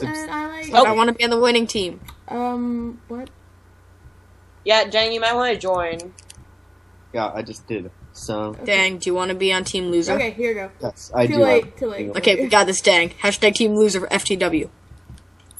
I like I want to be on the winning team. um what? Yeah, Jen, you might want to join. Yeah, I just did. So Dang, do you want to be on Team Loser? Okay, here you go. yes, I Too do. late, have- too late. Okay, we got this. Dang. Hashtag Team Loser for FTW.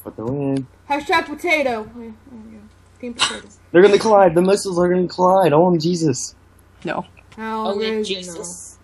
Put the win. Hashtag potato. Wait, there we go. Team potato. They're gonna collide. The missiles are gonna collide. Oh Jesus! No. How Only original. Jesus.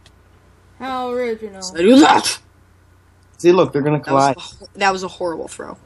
How original. I do that. See, look, they're gonna That was, collide. a, that was a horrible throw.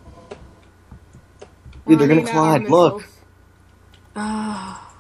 Dude, they're gonna Running out on collide. Look. Ah.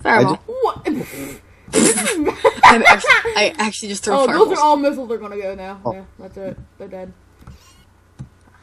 I Fireball. What? I'm actually, I actually just threw oh, fireballs. those are all missiles are gonna go now. Oh. Yeah, that's it. They're dead.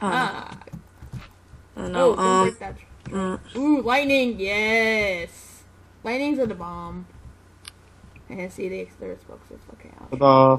Oh, no. Ah. Oh, no. Oh, don't Um, break that. mm, Ooh, lightning, yes. Lightning's are the bomb. And see the there's books it's okay out. Ta-da.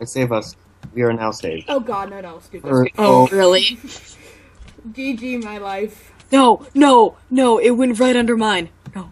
It save us. We are now saved. Oh god, no, no, stupid. Or- oh, really? GG, my life. No, no, no, it went right under mine. No.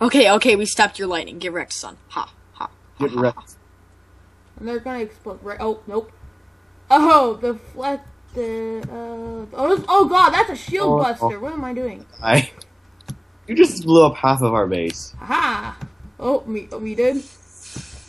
Okay, okay, we stopped your lightning. Get wrecked, son. Ha, ha. Get wrecked. And they're gonna explode. Right? Oh, nope. Oh, the flat. The uh. Oh, this- oh god, that's a shield Oh, buster. oh. What am I doing? I. You just blew up half of our base. Aha! Oh, we we did.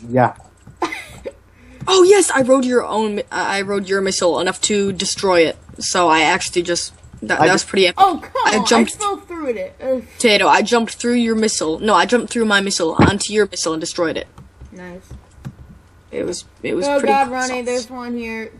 Yeah. Oh yes, I rode your own. I rode your missile enough to destroy it. So I actually just that, that was pretty epic. Oh come I on! jumped- I fell through it. Ugh, Potato, I jumped through your missile. No, I jumped through my missile onto your missile and destroyed it. nice. It was it was Oh pretty. god, cool Ronnie, sauce. there's one here.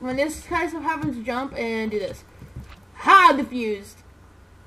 When this kind of happens, jump and do this. Ha! Diffused.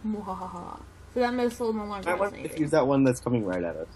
Mwahaha. So that missile no longer I has want to anything. use that one that's coming right at us.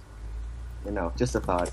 You know, just a thought.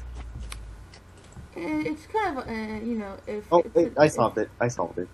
Eh, It's kind of, uh, you know, if. Oh, if- wait, I if- solved it. I solved it.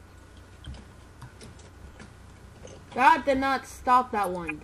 That did not stop that one.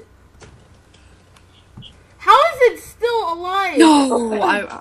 How is it still alive? No, I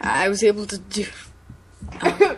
I was able to do.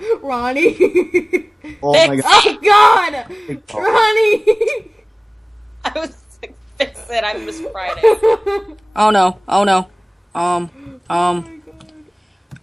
Ronnie. Oh my god. oh God, Big. Ronnie. I was like, fix it. I missed Friday. Oh no! Oh no! Um oh um my God.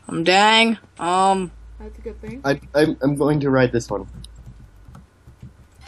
um dang um That's a good thing. I, I'm, I'm going to ride this one.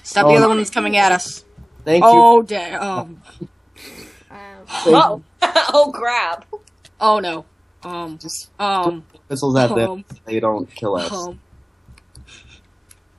stop Oh. the other one that's coming at us. Thank you. Oh dang! Um Um, oh, oh crap. oh no! Um Just um missiles at them. um They don't kill us. um.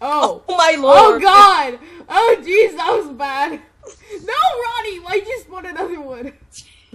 oh. Oh my lord! Oh. God. Oh jeez, that was bad. No, Ronnie. I just want another one.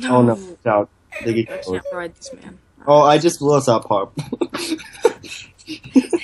Oh no, watch out. They get I killed. can't ride this man. Oh, I just blew us up, Pop.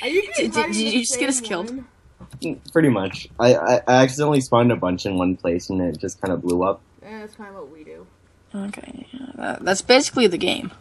Are you Did- did- did you just get us killed? one? Pretty much. I, I, I accidentally spawned a bunch in one place and it just kind of blew up. Yeah, that's kind of what we do. Okay, yeah, that, that's basically the game.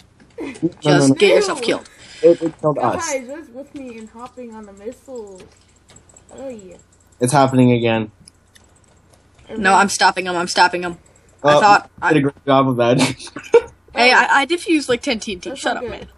No, no, Just no. get yourself killed. It, it killed us. Guys, what's with me and hopping on the missiles? Oh yeah. It's happening again. No, I'm stopping him. I'm stopping him. I Uh, thought. you did a I, great job of that. hey, I, I diffused like 10 TNT. That's Shut up, good. man.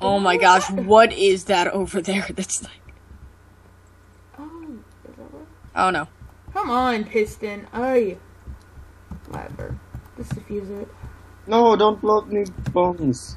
Oh my gosh, what is that over there? That's like. Oh, is that what? Oh no. Come on, piston. Oh yeah. Whatever. Just defuse it. No, don't blow up any bones.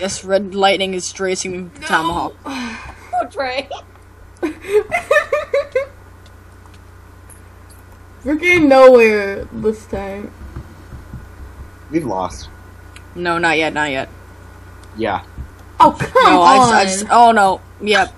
Yes, red lightning is tracing tomahawk. Oh, Trey. We're getting nowhere this time. We've lost. No, not yet, not yet. Yeah. Oh come No, I, on! I just. Oh no. Yep.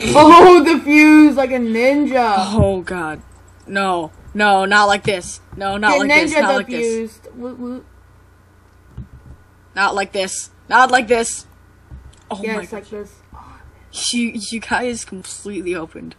Oh, the fuse! like a ninja. Oh god. No. No, not like this. No, not Get like this. Not like this. Woot, woot. Not like this. Not like this. Oh my god. like this. You, you guys completely opened.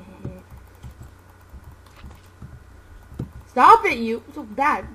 Stop it, you. So bad.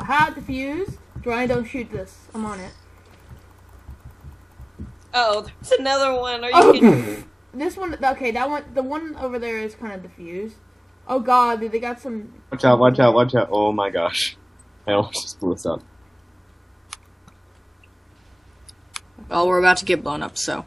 Aha, defused. Ryan, don't shoot this. I'm on it. Oh, there's another one. Are you oh. kidding? Oh, this one. Okay, that one. The one over there is kind of diffused. Oh god, dude, they got some. Watch out! Watch out! Watch out! Oh my gosh! I almost just blew us up. Well, we're about to get blown up, so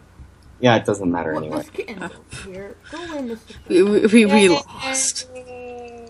Yeah, it doesn't matter What, anyway. this kitten's uh, over here. Go away, Mr. we we, we, we lost. Yeah,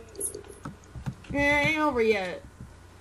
it ain't over yet.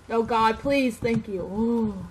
Oh god, please, thank you. Ooh.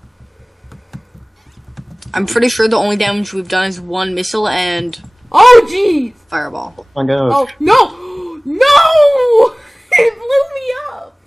I'm pretty sure the only damage we've done is one missile and Oh jeez! fireball. Oh my gosh! Oh no! No! It blew me up!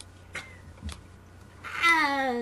Ah.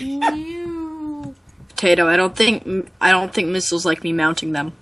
You. Potato. I don't think I don't think missiles like me mounting them.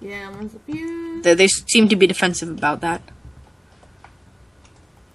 Yeah, one's a fuse. They, they seem to be defensive about that.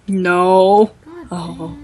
No. God Oh.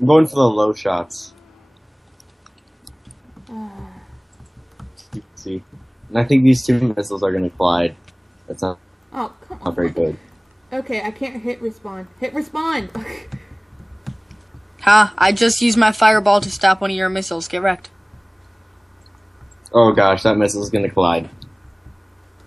I'm going for the low shots. Ah. You can see, and I think these two missiles are gonna collide. That's not, Oh, come on. not very good. Okay, I can't hit respawn. Hit respawn! Huh? I just used my fireball to stop one of your missiles. Get wrecked. Oh gosh, that missile's gonna collide.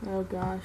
oh gosh.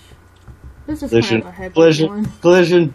This is Collision! kind of a heavy Collision! one. Collision!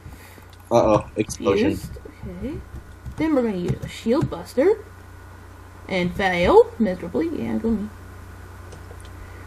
Uh oh! Explosion! Used. Okay. Then we're gonna use a shield buster. And fail miserably. Yeah, go me.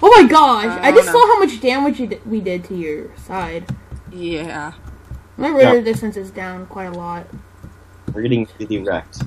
Oh my gosh! I Oh, just no. saw how much damage you did- we did to your side. Yeah. My Yeah. radar distance is down quite a lot. We're getting really wrecked.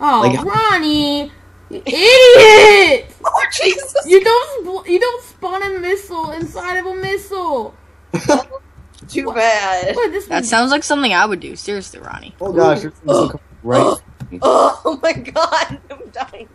Oh, Like- Ronnie! Idiot! Oh Jesus! You don't you don't spawn a missile inside of a missile. Too bad. What this? That was- sounds like something I would do. Seriously, Ronnie. Oh gosh, there's a right. Oh my god, I'm dying.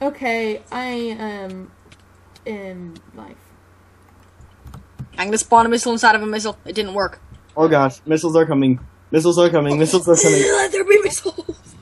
Okay, I am in life. I'm gonna spawn a missile inside of a missile. It didn't work. Oh gosh, missiles are coming. Missiles are coming. Missiles are coming. Let there be missiles.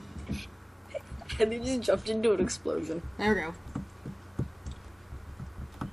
and they just jumped into an explosion. There we go.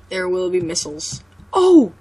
There will be missiles. Oh!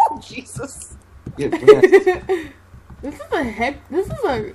Oh Jesus. Yeah, yeah. this is a heck. This is a.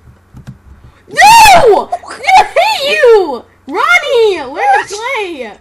No! I hate you, Ronnie. Learn to play.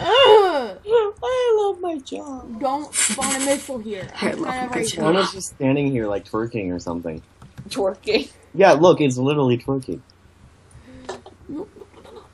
Ugh. I love my job. Don't spawn a missile here. I I'm love kind of my right job. Anna's just standing here like twerking or something. Twerking. Yeah, look, it's literally twerking.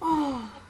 Oh.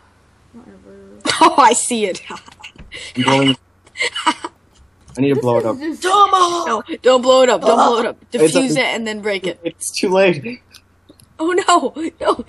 Oh, I see it. I'm blowing. I need to blow it This up. is just- no, don't blow it up. Don't blow it up. It's a- Defuse it and then break it. It's too late. Oh no! No!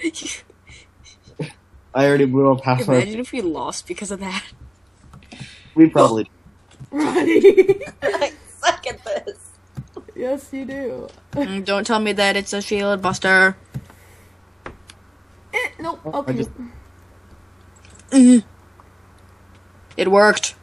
I already blew up half my. Imagine if we lost because of that. We probably. Ronnie. I suck at this. yes, you do. Mm, Don't tell me that it's a shield buster. Eh, nope. Oh, Okay. just- Mm. It worked.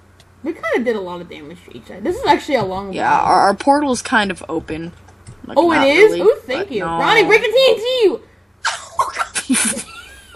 We kind of did a lot of damage to each other. This is actually a long. Yeah, our, our portal's kind of open. Like, Oh, it is. not is. really, oh, thank but you, no. Ronnie. Break a TNT.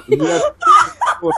Yeah.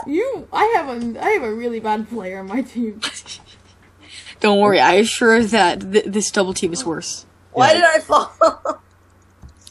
You. I have a. I have a really bad player on my team. Don't worry, I assure that th- this double team is worse. Why Yeah. did I fall?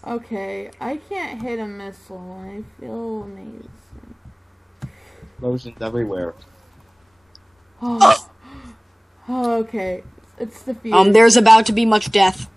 Okay, I can't hit a missile. I feel amazing. Explosions everywhere. Oh. oh, okay. It's the fuse. Um, there's about to be much death.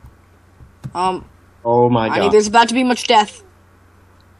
Um, Oh my Ronnie, god. there's about to be much death.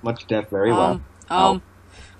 Much death very well. Um, um,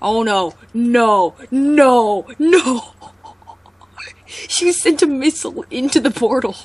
oh no, no, no, no. She sent a missile into the portal.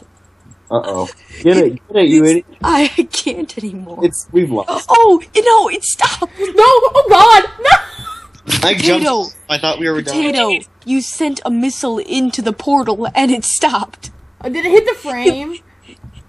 Uh oh. Get it, get it, you It's- idiot. I can't anymore. It's we've lost. oh, no, it stopped. No! Oh God! No! I Potato. jumped. I thought we were done. Potato, you sent a missile into the portal and it stopped. Oh, did it hit the frame?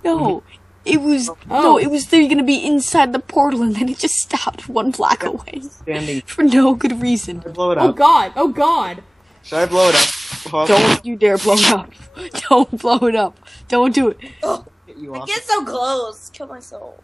No, it was Oh. no, it was they're gonna be inside the portal and then it just stopped one block away Standing. for no good reason. Should I blow it oh, up. Oh? God! Oh God! Should I blow it up? Oh, Don't you dare blow it up. Don't blow it up. Don't do it. get you I get so close. Kill myself.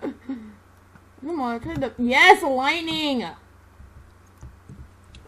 Come on, turn the yes, lightning.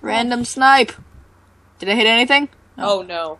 Random snipe. Did I hit anything? Oh no.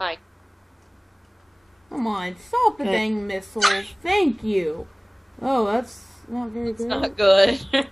Hi. Come on, stop the Okay. dang missiles. Thank you. Oh, that's not very It's good. not good.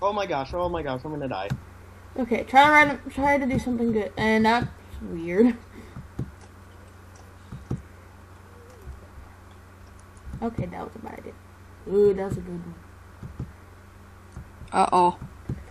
Oh my gosh, oh my gosh, I'm gonna die. Okay, try to write, try to do something good, and that's weird. Okay, that was a bad idea. Ooh, that was a good one. Uh oh.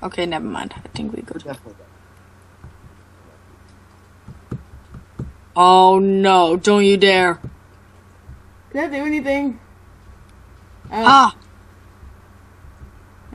Okay, never mind. I think we go to. Definitely. Oh no! Don't you dare! Did that do anything? Oh, Ah!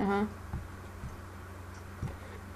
uh huh.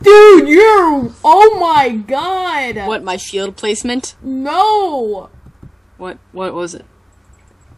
Dude, you're. Oh my god! What? My shield placement? No! What? What was it?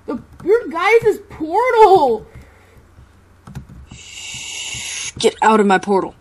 The, your guys' portal! Shh, Get out of my portal.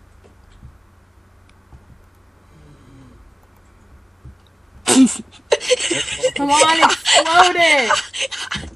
Come on, explode it!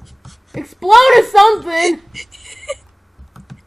Explode or something!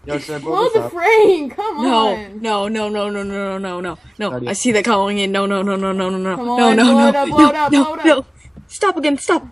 Yo, should I blow Explode the frame! Come No, on! no, no, no, no, no, no, no, no. Ready? I see that calling in. No, no, no, no, no, no, no, Come no, no, no, up, no, up, no, blow no. Stop again. Stop.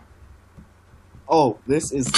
Oh, this is.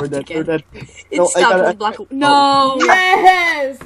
We're dead. We're dead. It No, I stopped gotta- one block. No, Yes!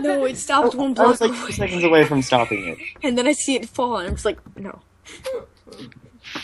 no, it stopped one I was like two seconds away from stopping it. and then I see it fall, and I'm just like, no.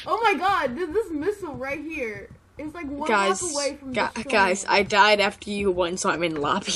Oh my god, this, this missile right here is like one Guys, block away from gu- guys. I died after you won, so I'm in lobby.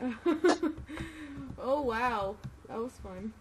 oh wow, that was fun.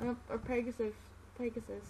Or Pegasus, Pegasus.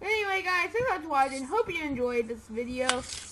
Anyway, guys, thanks for watching. Hope you enjoyed this video.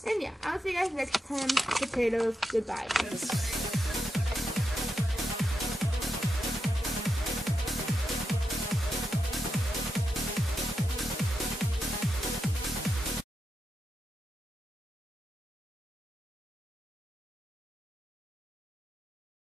And yeah, I'll see you guys next time. Potatoes. Goodbye.